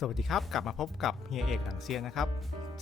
สวัสดีครับ กลับมาพบกับเฮียเอกหลังเซียนนะครับ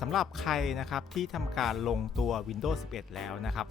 สำหรับใครนะครับที่ทำการลงตัว Windows 11 แล้วนะครับ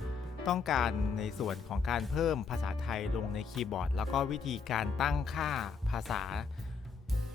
ต้องการในส่วนของการเพิ่มภาษาไทยลงในคีย์บอร์ด แล้วก็วิธีการตั้งค่าภาษา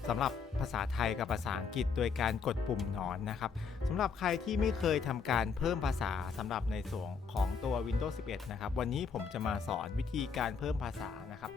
สำหรับภาษาไทยกับภาษาอังกฤษโดยการกดปุ่มหนอนนะครับสำหรับใครที่ไม่เคยทำการเพิ่มภาษาสำหรับในส่วนของตัว Windows 11 นะครับ วันนี้ผมจะมาสอนวิธีการเพิ่มภาษานะครับ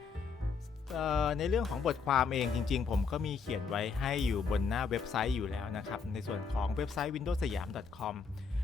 ในเรื่องของบทความเองจริง ๆ ผมก็มีเขียนไว้ให้อยู่บนหน้าเว็บไซต์อยู่แล้วนะครับ ในส่วนของเว็บไซต์ windows สยาม .com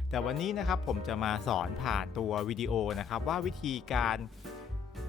แต่วันนี้นะครับผมจะมาสอนผ่านตัววิดีโอนะครับว่าวิธีการ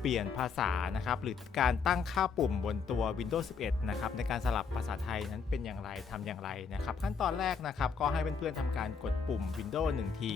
เปลี่ยนภาษานะครับหรือการตั้งค่าปุ่มบนตัว Windows 11 นะครับในการสลับภาษาไทยนั้นเป็นอย่างไรทำอย่างไรนะครับ ขั้นตอนแรกนะครับก็ให้เพื่อนๆทำการกดปุ่ม Windows 1 ที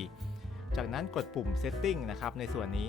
จากนั้นกดปุ่ม Setting นะครับในส่วนนี้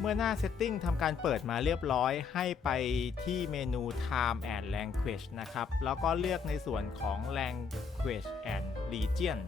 เมื่อหน้า Setting ทำการเปิดมาเรียบร้อย ให้ไปที่เมนู Time and Language นะครับ แล้วก็เลือกในส่วนของ Language and Region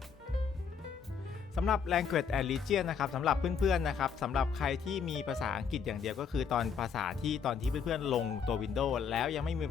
สำหรับ Language and Region นะครับสำหรับเพื่อนๆนะครับสำหรับใครที่มีภาษาอังกฤษอย่างเดียวก็คือตอนภาษาที่ตอนที่เพื่อนๆลงตัว Windows แล้วยังไม่มี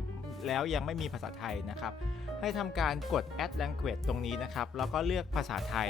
แล้วยังไม่มีภาษาไทยนะครับ ให้ทำการกด Add Language ตรงนี้นะครับ แล้วก็เลือกภาษาไทย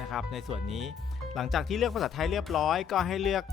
นะครับในส่วนนี้หลังจากที่เลือกภาษาไทยเรียบร้อย ก็ให้เลือก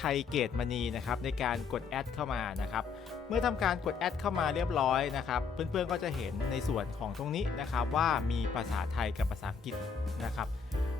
ไทยเกตมณีนะครับในการกดแอดเข้ามานะครับเมื่อทำการกดแอดเข้ามาเรียบร้อยนะครับเพื่อนๆก็จะเห็นในส่วนของตรงนี้นะครับว่ามีภาษาไทยกับภาษาอังกฤษนะครับ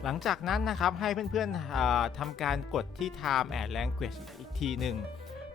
หลังจากนั้นนะครับให้เพื่อนๆอ่าทำการกดที่ Time and Language อีกทีหนึ่ง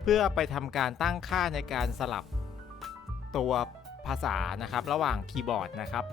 เพื่อไปทำการตั้งค่าในการสลับตัวภาษานะครับระหว่างคีย์บอร์ดนะครับ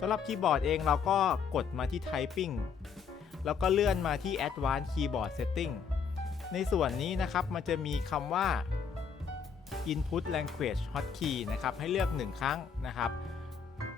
สำหรับคีย์บอร์ดเองเราก็กดมาที่ Typing แล้วก็เลื่อนมาที่ Advanced Keyboard Setting ในส่วนนี้นะครับมันจะมีคำว่า input language hotkey นะครับ ให้เลือก 1 ครั้งนะครับ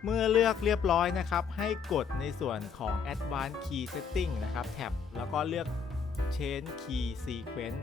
เมื่อเลือกเรียบร้อยนะครับ ให้กดในส่วนของ advanced key setting นะครับแท็บแล้วก็เลือก change key sequence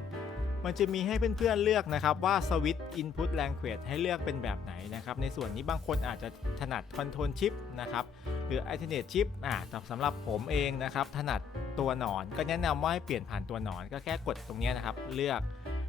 มันจะมีให้เพื่อนๆเลือกนะครับว่า switch input language ให้เลือกเป็นแบบไหนนะครับ ในส่วนนี้บางคนอาจจะถนัด control shift นะครับ หรือ alternate shift อ่าแต่สำหรับผมเองนะครับ ถนัดตัวหนอน ก็แนะนำว่าให้เปลี่ยนผ่านตัวหนอน ก็แค่กดตรงนี้นะครับ เลือก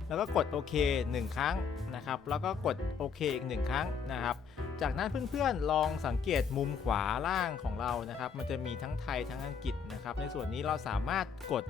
แล้วก็กดโอเค 1 ครั้งนะครับ แล้วก็กดโอเคอีก 1 ครั้งนะครับ จากนั้นเพื่อนๆลองสังเกตมุมขวาล่างของเรานะครับ มันจะมีทั้งไทยทั้งอังกฤษนะครับ ในส่วนนี้เราสามารถกด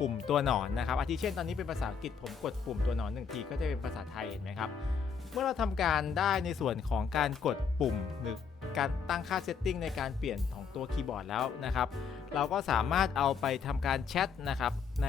ปุ่มตัวหนอนนะครับอาทิเช่นตอนนี้เป็นภาษาอังกฤษผมกดปุ่มตัวหนอนหนึ่งทีก็จะเป็นภาษาไทยเห็นไหมครับเมื่อเราทำการได้ในส่วนของการกดปุ่มหรือการตั้งค่าเซตติ้งในการเปลี่ยนของตัวคีย์บอร์ดแล้วนะครับ เราก็สามารถเอาไปทำการแชทนะครับใน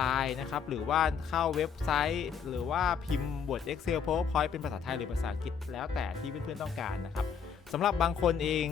Line นะครับหรือว่าเข้าเว็บไซต์ หรือว่าพิมพ์บท Excel PowerPoint เป็นภาษาไทยหรือภาษาอังกฤษแล้วแต่ที่เพื่อนๆต้องการนะครับสำหรับบางคนเอง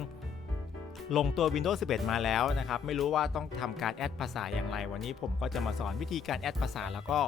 ลงตัว Windows 11 มาแล้วนะครับ ไม่รู้ว่าต้องทำการแอดภาษาอย่างไร วันนี้ผมก็จะมาสอนวิธีการแอดภาษาแล้วก็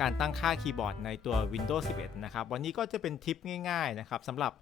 การตั้งค่าคีย์บอร์ดในตัว Windows 11 นะครับ วันนี้ก็จะเป็นทิปง่าย ๆ นะครับสำหรับ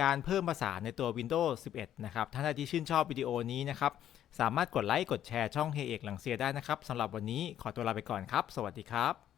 การเพิ่มภาษาในตัว Windows 11 นะครับ ท่านใดที่ชื่นชอบวิดีโอนี้นะครับ สามารถกดไลค์ กดแชร์ช่องเฮเอกหลังเซียได้นะครับสำหรับวันนี้ขอตัวลาไปก่อนครับ สวัสดีครับ